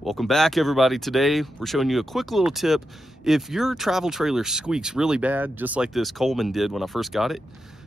Welcome back everybody. Today we're showing you a quick little tip. If your travel trailer squeaks really bad, just like this Coleman did when I first got it,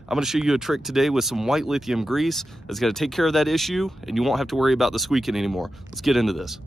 I'm gonna show you a trick today with some white lithium grease that's gonna take care of that issue and you won't have to worry about the squeaking anymore. Let's get into this.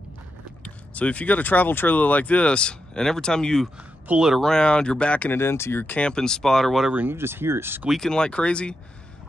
So if you got a travel trailer like this, and every time you pull it around, you're backing it into your camping spot or whatever, and you just hear it squeaking like crazy,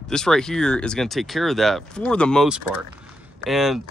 this right here is gonna take care of that for the most part. And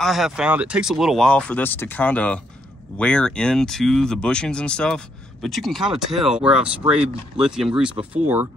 I have found it takes a little while for this to kind of wear into the bushings and stuff, but you can kind of tell where I've sprayed lithium grease before,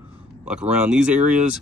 like around these areas,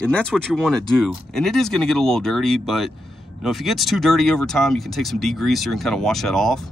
and that's what you want to do. And it is going to get a little dirty, but you know, if it gets too dirty over time, you can take some degreaser and kind of wash that off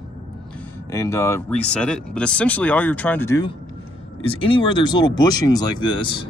and uh, reset it. But essentially all you're trying to do is anywhere there's little bushings like this,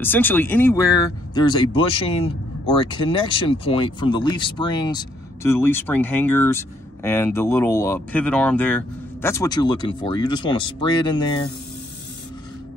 essentially anywhere there's a bushing or a connection point from the leaf springs to the leaf spring hangers and the little uh, pivot arm there. That's what you're looking for. You just want to spray it in there.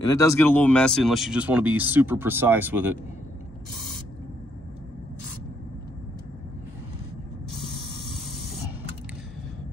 And it does get a little messy unless you just want to be super precise with it.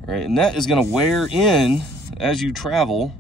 All right, and that is going to wear in as you travel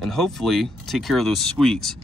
and hopefully take care of those squeaks.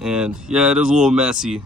And yeah, it is a little messy.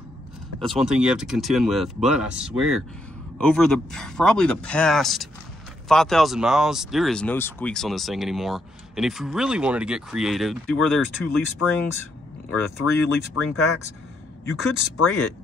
That's one thing you have to contend with. But I swear, over the probably the past 5,000 miles, there is no squeaks on this thing anymore. And if you really wanted to get creative, see where there's two leaf springs or three leaf spring packs, you could spray it.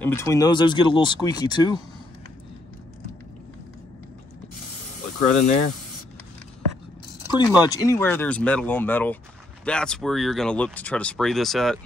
In between those, those get a little squeaky too. Like right in there. Pretty much anywhere there's metal on metal, that's where you're gonna look to try to spray this at.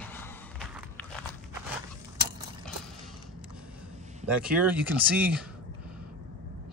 Back here, you can see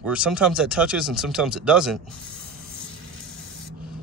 where sometimes that touches and sometimes it doesn't.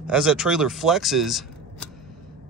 As that trailer flexes,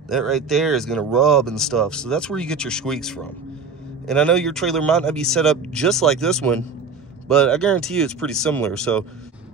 that right there is gonna rub and stuff. So that's where you get your squeaks from. And I know your trailer might not be set up just like this one, but I guarantee you it's pretty similar. So,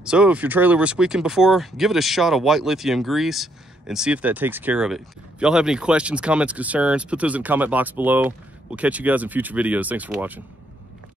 so if your trailer was squeaking before, give it a shot of white lithium grease and see if that takes care of it. If y'all have any questions, comments, concerns, put those in the comment box below. We'll catch you guys in future videos. Thanks for watching.